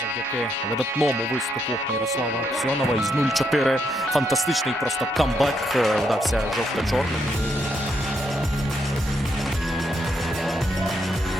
завдяки видатному виступу Ярослава Аксьонова із 0-4. Фантастичний просто камбек е, вдався жовто-чорним.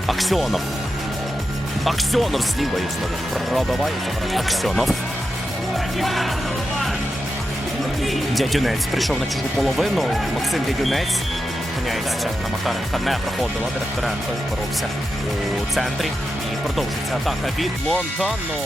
Аксьонов. Аксьонов з лівої знову пробивається. Аксьонов. Дядюнець прийшов на чужу половину. Максим Дядюнець опиняється на Макаренка. Не проходила. Директоренко боровся у центрі. І продовжується атака від Лонтану.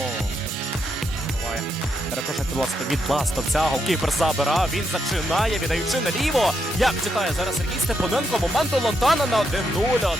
Буває. Перепрошую, будь ласка, від Ластовця. Голкіпер забирав. Він зачинає, віддаючи наліво. Як читає зараз Сергій Степаненко. Моменту Лонтана на 1-0. 1-0.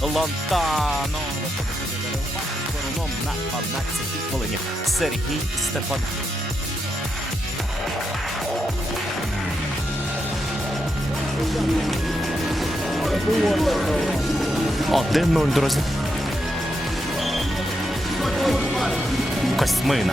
Лонтано. Вороном на 12 хвилині. Сергій Степаненко. Один нуль, друзі. Косьмина.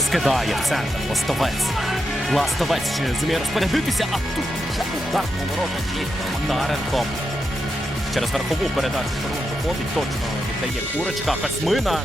Скидає в центр. Ластовець. Ластовець ще зуміє розпорядитися, а тут вже удар поворотом і Макаренко. Через верхову передачу виходить, точно віддає курочка. Косьмина.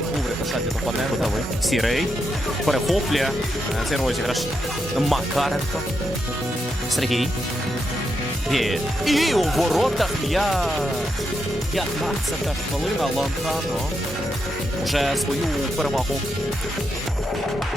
Був рикошет від опонента. Сірей. Перехоплює е, цей розіграш. Макаренко. Сергій. І, і у воротах я 15 хвилина Лантано вже свою перевагу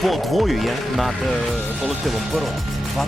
подвоює над е, колективом Перо. 2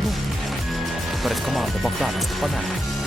перед командою Богдана Степаненка.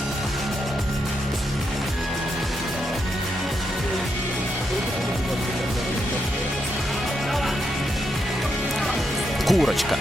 Курочка.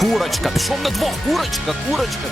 Курочка. Пішов на двох. Курочка, курочка.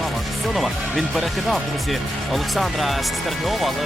Мама Аксьонова. Він перекидав, друзі, Олександра Шестерньова, але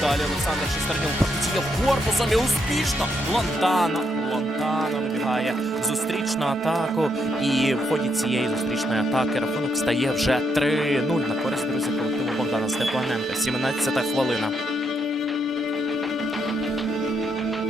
далі Олександр Шестерньов працює корпусом і успішно. Лонтано. Лонтано вибігає зустрічну атаку. І в ході цієї зустрічної атаки рахунок стає вже 3-0 на користь друзі колективу Богдана Степаненка. 17 хвилина.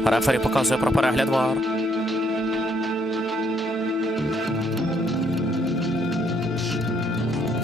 Рефері показує про перегляд вар.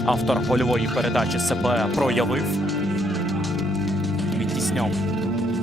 Автор польової передачі себе проявив. Відтісняв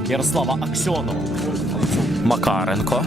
Ярослава Аксьонова. Макаренко.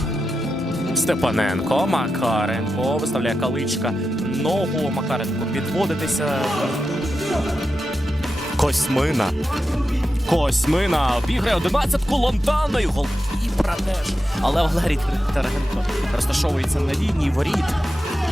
Степаненко. Макаренко. Виставляє каличка. Ногу. Макаренко підводитися. Косьмина. Косьмина обіграє 11-ку Лонтаною. Гол і теж. Але Валерій Таренко розташовується на лінії воріт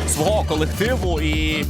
свого колективу і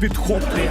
підхоплює.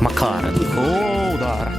Макаренко. Удар.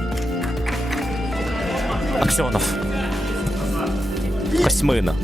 Аксьонов. Косьмина.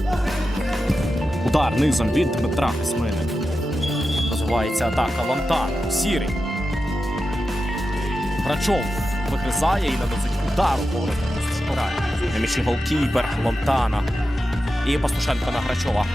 Удар низом від Дмитра Косьмини. Розвивається атака Лантан. Сірий. Грачов вигризає і наносить удар у поворот. На голкіпер Лонтана. І Пастушенко на Грачова.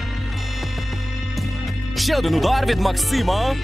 Ще один удар від Максима.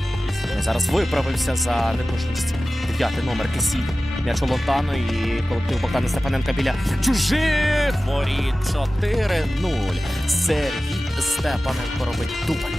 Зараз виправився за неточність. Дев'ятий номер Кесі. М'яч у Лонтану і колектив Богдана Степаненка біля чужих воріт 4-0. Сергій Степаненко робить дубль.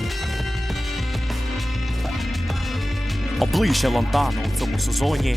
Обличчя Лонтану у цьому сезоні.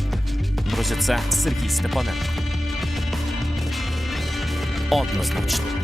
Друзі, це Сергій Степаненко. Однозначно.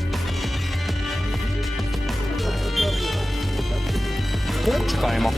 Чекаємо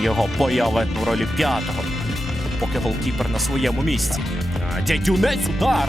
його появи в ролі п'ятого, поки голкіпер на своєму місці. Дядюнець удар.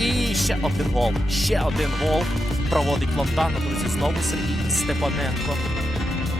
І ще один гол. Ще один гол. Проводить Лонтану. Друзі, знову Сергій Степаненко.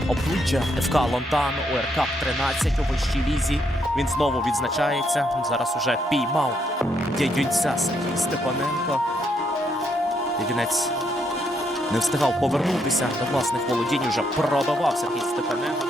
Обличчя ФК Лонтану у РК 13 у вищій лізі. Він знову відзначається. Зараз уже піймав дядюнця Сергій Степаненко. Дядюнець не встигав повернутися до власних володінь. Уже пробивав Сергій Степаненко.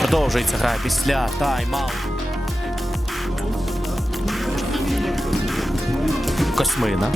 Продовжується гра після тайм-ауту. Космина.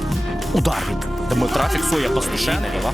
Удар від Дмитра фіксує Пастушенева.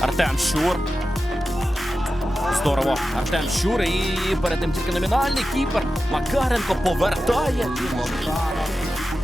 Артем Щур. Здорово. Артем Щур і перед тим тільки номінальний кіпер. Макаренко повертає.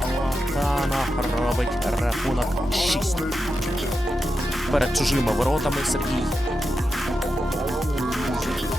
Лонтана робить рахунок 6. Перед чужими воротами Сергій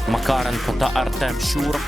Макаренко та Артем Щур.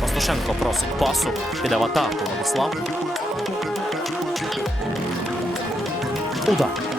Пастушенко просить пасу, піде в Владислав. Удар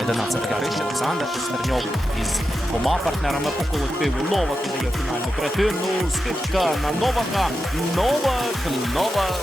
11 Грищ Олександр Шестерньов із двома партнерами по колективу. Новак дає фінальну третину. Скидка на Новака. Новак, Новак.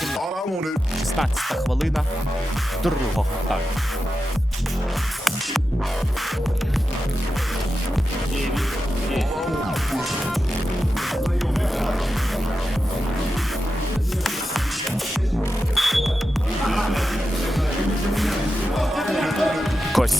17. 16 хвилина другого тайму.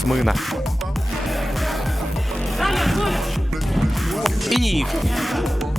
Косьмина. І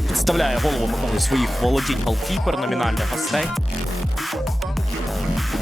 підставляє голову Миколи своїх володінь голкіпер номінальних гостей.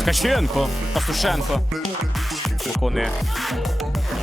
Ткаченко, Пастушенко виконує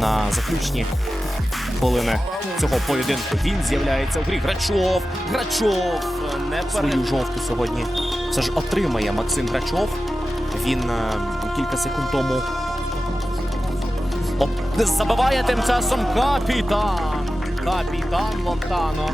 на заключні хвилини цього поєдинку. Він з'являється в грі. Грачов. Грачов не свою жовту сьогодні. Все ж отримає Максим Грачов. Він е, кілька секунд тому Оп, забиває тим часом капітан. Капітан Лонтано.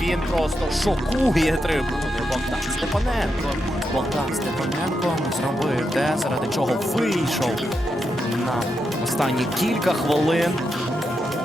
Він просто шокує трибуни. Богдан Степаненко. Богдан Степаненко зробив те, заради чого вийшов на останні кілька хвилин.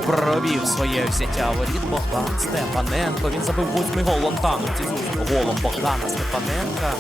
Провів своє взяття воріт Богдан Степаненко. Він забив восьмий гол Лонтану. Цізу голом Богдана Степаненка.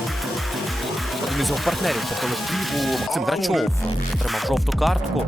Один із його партнерів по колективу Максим Грачов отримав жовту картку.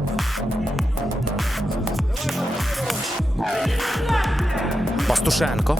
Пастушенко.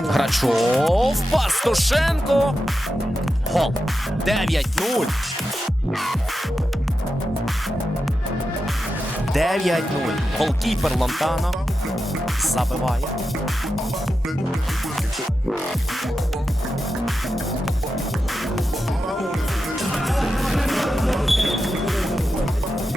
Грачов. Пастушенко. Гол. 9-0. 9-0. Голкіпер Лонтана забиває.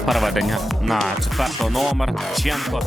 Переведення на четвертого номер. Ченко.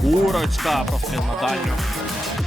Курочка, простріл на дальню.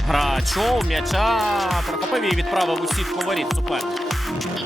Грачов м'яча прохопив і відправив у сітку воріт. Супер.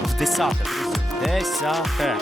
В десяте. Десяте.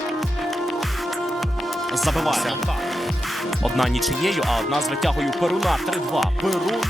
Забиває. Одна нічиєю, а одна з витягою Перуна 3-2. Перун.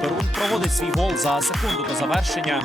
Перун проводить свій гол за секунду до завершення.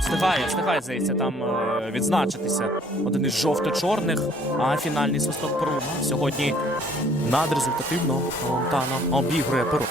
Встигає, встигає, здається, там е, відзначитися. Один із жовто-чорних, а фінальний свисток Перуна сьогодні надрезультативно Лонтано обігрує Перу.